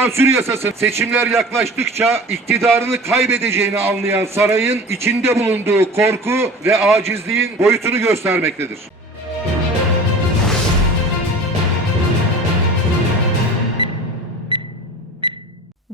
sansür yasası seçimler yaklaştıkça iktidarını kaybedeceğini anlayan sarayın içinde bulunduğu korku ve acizliğin boyutunu göstermektedir.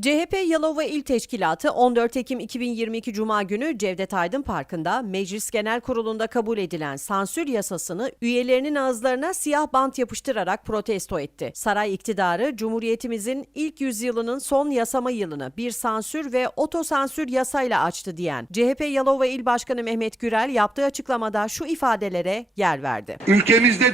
CHP Yalova İl Teşkilatı 14 Ekim 2022 Cuma günü Cevdet Aydın Parkı'nda Meclis Genel Kurulu'nda kabul edilen sansür yasasını üyelerinin ağızlarına siyah bant yapıştırarak protesto etti. Saray iktidarı Cumhuriyetimizin ilk yüzyılının son yasama yılını bir sansür ve otosansür yasayla açtı diyen CHP Yalova İl Başkanı Mehmet Gürel yaptığı açıklamada şu ifadelere yer verdi. Ülkemizde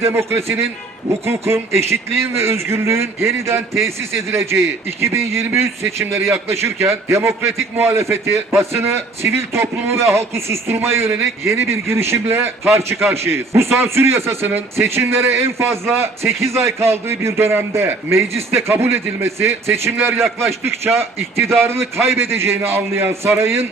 demokrasinin, hukukun, eşitliğin ve özgürlüğün yeniden tesis edileceği 2023 seçimleri yaklaşırken demokratik muhalefeti, basını, sivil toplumu ve halkı susturmaya yönelik yeni bir girişimle karşı karşıyayız. Bu sansür yasasının seçimlere en fazla 8 ay kaldığı bir dönemde mecliste kabul edilmesi, seçimler yaklaştıkça iktidarını kaybedeceğini anlayan sarayın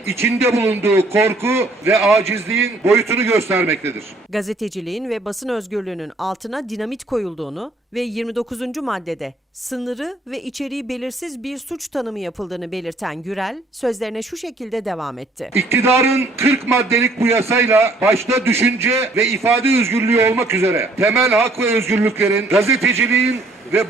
içinde bulunduğu korku ve acizliğin boyutunu göstermektedir. gazeteciliğin ve basın özgürlüğünün altına dinamit koyulduğunu ve 29. maddede sınırı ve içeriği belirsiz bir suç tanımı yapıldığını belirten Gürel sözlerine şu şekilde devam etti. İktidarın 40 maddelik bu yasayla başta düşünce ve ifade özgürlüğü olmak üzere temel hak ve özgürlüklerin, gazeteciliğin ve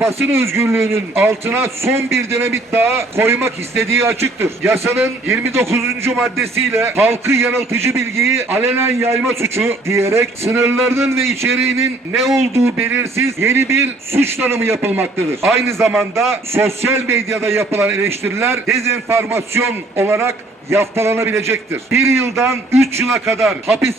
basın özgürlüğünün altına son bir dinamit daha koymak istediği açıktır. Yasanın 29. maddesiyle halkı yanıltıcı bilgiyi alenen yayma suçu diyerek sınırlarının ve içeriğinin ne olduğu belirsiz yeni bir suç tanımı yapılmaktadır. Aynı zamanda sosyal medyada yapılan eleştiriler dezenformasyon olarak yaftalanabilecektir. Bir yıldan üç yıla kadar hapis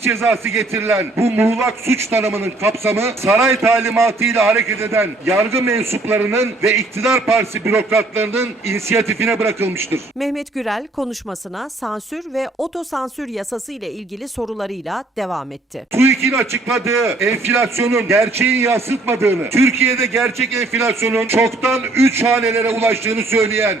cezası getirilen bu muğlak suç tanımının kapsamı saray talimatıyla hareket eden yargı mensuplarının ve iktidar partisi bürokratlarının inisiyatifine bırakılmıştır. Mehmet Gürel konuşmasına sansür ve otosansür yasası ile ilgili sorularıyla devam etti. TÜİK'in açıkladığı enflasyonun gerçeği yansıtmadığını, Türkiye'de gerçek enflasyonun çoktan 3 hanelere ulaştığını söyleyen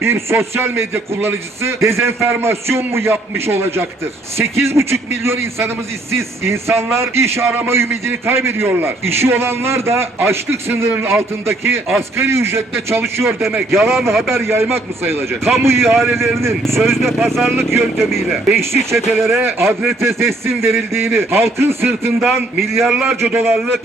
bir sosyal medya kullanıcısı dezenformasyon mu yapmış olacaktır? 8,5 milyon insanımız işsiz. İnsanlar iş arama ümidini kaybediyorlar. İşi olanlar da açlık sınırının altındaki asgari ücretle çalışıyor demek. Yalan haber yaymak mı sayılacak? Kamu ihalelerinin sözde pazarlık yöntemiyle beşli çetelere adrete teslim verildiğini, halkın sırtından milyarlarca dolarlık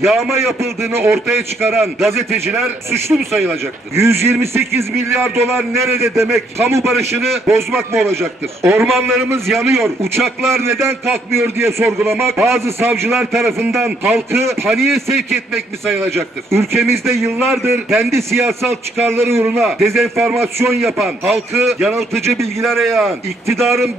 yağma yapıldığını ortaya çıkaran gazeteciler suçlu mu sayılacaktır? 128 milyar dolar nerede demek kamu barışını bozmak mı olacaktır? Ormanlarımız yanıyor. Uçaklar neden kalkmıyor diye sorgulamak bazı savcılar tarafından halkı paniğe sevk etmek mi sayılacaktır? Ülkemizde yıllardır kendi siyasal çıkarları uğruna dezenformasyon yapan, halkı yanıltıcı bilgilere yağan, iktidarın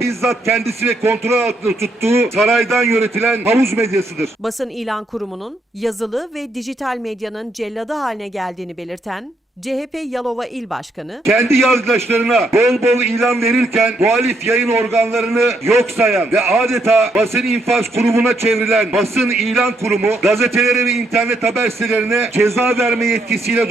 bizzat kendisi ve kontrol altında tuttuğu saraydan yönetilen havuz medyasıdır. Basın İlan Kurumu'nun yazılı ve dijital medyanın celladı haline geldiğini belirten CHP Yalova İl Başkanı kendi yazdaşlarına bol bol ilan verirken muhalif yayın organlarını yok sayan ve adeta basın infaz kurumuna çevrilen basın ilan kurumu gazetelere ve internet haber sitelerine ceza verme yetkisiyle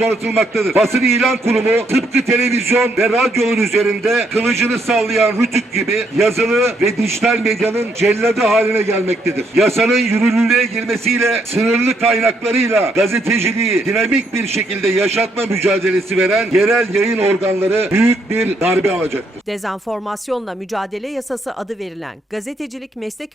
donatılmaktadır. Basın ilan kurumu tıpkı televizyon ve radyolar üzerinde kılıcını sallayan rütük gibi yazılı ve dijital medyanın celladı haline gelmektedir. Yasanın yürürlüğe girmesiyle sınırlı kaynaklarıyla gazeteciliği dinamik bir şekilde yaşatma mücadelesi veren yerel yayın organları büyük bir darbe alacaktır. Dezenformasyonla Mücadele Yasası adı verilen gazetecilik meslek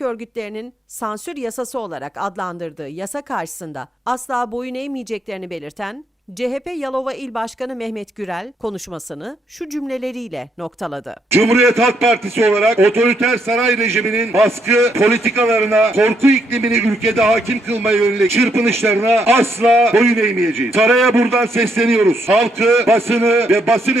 örgütlerinin sansür yasası olarak adlandırdığı yasa karşısında asla boyun eğmeyeceklerini belirten CHP Yalova İl Başkanı Mehmet Gürel konuşmasını şu cümleleriyle noktaladı. Cumhuriyet Halk Partisi olarak otoriter saray rejiminin baskı politikalarına, korku iklimini ülkede hakim kılmaya yönelik çırpınışlarına asla boyun eğmeyeceğiz. Saraya buradan sesleniyoruz. Halkı, basını ve basın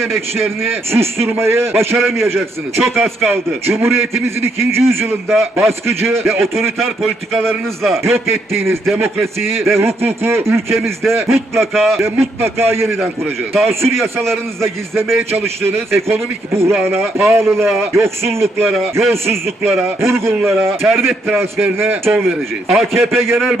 emekçilerini susturmayı başaramayacaksınız. Çok az kaldı. Cumhuriyetimizin ikinci yüzyılında baskıcı ve otoriter politikalarınızla yok ettiğiniz demokrasiyi ve hukuku ülkemizde mutlaka ve mutlaka yeniden kuracağız. Sansür yasalarınızla gizlemeye çalıştığınız ekonomik buhrana, pahalılığa, yoksulluklara, yolsuzluklara, vurgunlara, servet transferine son vereceğiz. AKP Genel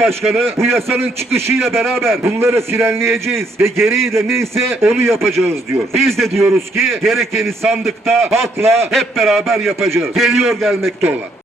Başkanı bu yasanın çıkışıyla beraber bunları frenleyeceğiz ve gereği de neyse onu yapacağız diyor. Biz de diyoruz ki gerekeni sandıkta halkla hep beraber yapacağız. Geliyor gelmekte olan.